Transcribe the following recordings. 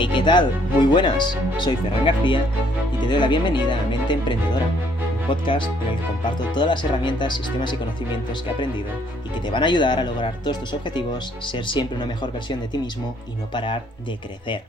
Hey, ¿qué tal? Muy buenas. Soy Ferran García y te doy la bienvenida a Mente Emprendedora, un podcast en el que comparto todas las herramientas, sistemas y conocimientos que he aprendido y que te van a ayudar a lograr todos tus objetivos, ser siempre una mejor versión de ti mismo y no parar de crecer.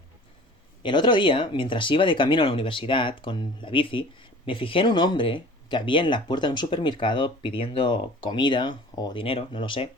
El otro día, mientras iba de camino a la universidad con la bici, me fijé en un hombre que había en la puerta de un supermercado pidiendo comida o dinero, no lo sé.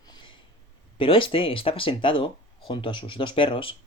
Pero este estaba sentado junto a sus dos perros,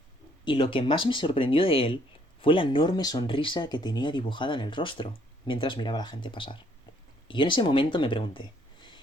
y lo que más me sorprendió de él fue la enorme sonrisa que tenía dibujada en el rostro mientras miraba a la gente pasar. Y yo en ese momento me pregunté,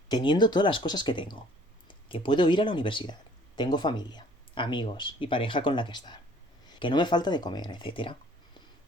teniendo todas las cosas que tengo, que puedo ir a la universidad, tengo familia, amigos y pareja con la que estar, que no me falta de comer, etc.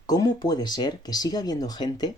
¿Cómo puede ser que siga habiendo gente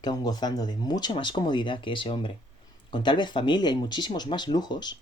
que aun gozando de mucha más comodidad que ese hombre, con tal vez familia y muchísimos más lujos,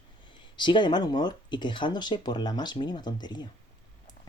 siga de mal humor y quejándose por la más mínima tontería.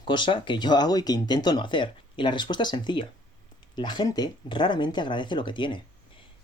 Cosa que yo hago y que intento no hacer. Y la respuesta es sencilla. La gente raramente agradece lo que tiene.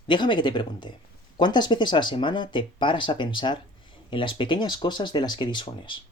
Déjame que te pregunte, ¿cuántas veces a la semana te paras a pensar en las pequeñas cosas de las que dispones?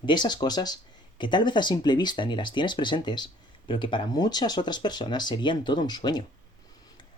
De esas cosas que tal vez a simple vista ni las tienes presentes, pero que para muchas otras personas serían todo un sueño.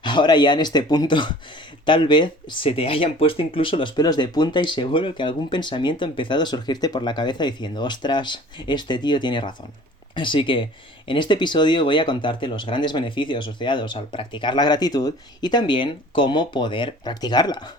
Ahora ya en este punto, tal vez se te hayan puesto incluso los pelos de punta y seguro que algún pensamiento ha empezado a surgirte por la cabeza diciendo, ostras, este tío tiene razón. Así que, en este episodio voy a contarte los grandes beneficios asociados al practicar la gratitud y también cómo poder practicarla.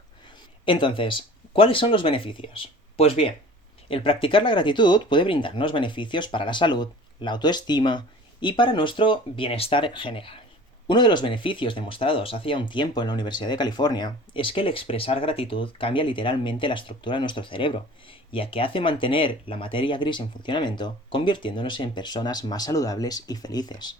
Entonces, ¿cuáles son los beneficios? Pues bien, el practicar la gratitud puede brindarnos beneficios para la salud, la autoestima y para nuestro bienestar general. Uno de los beneficios demostrados hace un tiempo en la Universidad de California es que el expresar gratitud cambia literalmente la estructura de nuestro cerebro, ya que hace mantener la materia gris en funcionamiento, convirtiéndonos en personas más saludables y felices.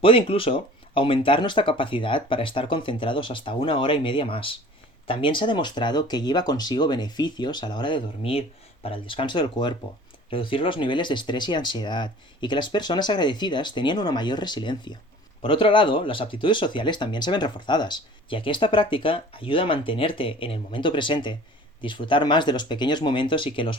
Puede incluso aumentar nuestra capacidad para estar concentrados hasta una hora y media más. También se ha demostrado que lleva consigo beneficios a la hora de dormir, para el descanso del cuerpo, reducir los niveles de estrés y ansiedad, y que las personas agradecidas tenían una mayor resiliencia. Por otro lado, las aptitudes sociales también se ven reforzadas, ya que esta práctica ayuda a mantenerte en el momento presente, disfrutar más de los pequeños momentos y que los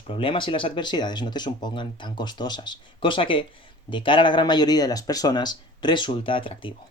problemas y las adversidades no te supongan tan costosas, cosa que, de cara a la gran mayoría de las personas, resulta atractivo.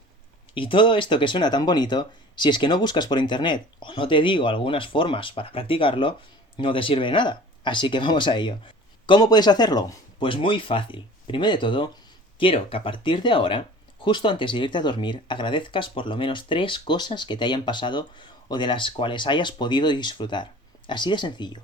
Y todo esto que suena tan bonito, si es que no buscas por internet o no te digo algunas formas para practicarlo, no te sirve nada. Así que vamos a ello. ¿Cómo puedes hacerlo? Pues muy fácil. Primero de todo, quiero que a partir de ahora justo antes de irte a dormir, agradezcas por lo menos tres cosas que te hayan pasado o de las cuales hayas podido disfrutar. Así de sencillo.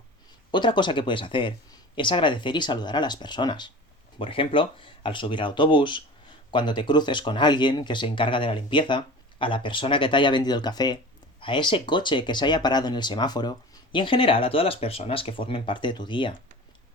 Otra cosa que puedes hacer es agradecer y saludar a las personas. Por ejemplo, al subir al autobús, cuando te cruces con alguien que se encarga de la limpieza, a la persona que te haya vendido el café, a ese coche que se haya parado en el semáforo, y en general a todas las personas que formen parte de tu día.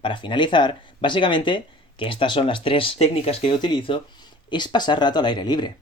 Para finalizar, básicamente, que estas son las tres técnicas que yo utilizo, es pasar rato al aire libre.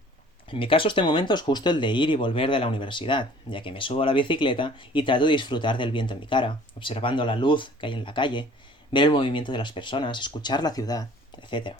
En mi caso este momento es justo el de ir y volver de la universidad, ya que me subo a la bicicleta y trato de disfrutar del viento en mi cara, observando la luz que hay en la calle, ver el movimiento de las personas, escuchar la ciudad, etc.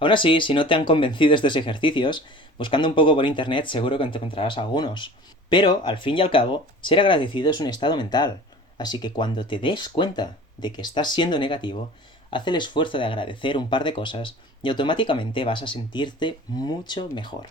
Aún así, si no te han convencido estos ejercicios, buscando un poco por internet seguro que encontrarás algunos. Pero, al fin y al cabo, ser agradecido es un estado mental, así que cuando te des cuenta de que estás siendo negativo, haz el esfuerzo de agradecer un par de cosas y automáticamente vas a sentirte mucho mejor.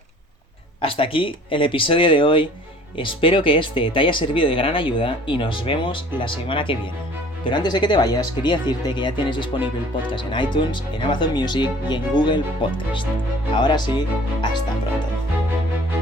Hasta aquí el episodio de hoy. Espero que este te haya servido de gran ayuda y nos vemos la semana que viene. Pero antes de que te vayas, quería decirte que ya tienes disponible el podcast en iTunes, en Amazon Music y en Google Podcast. Ahora sí, hasta pronto.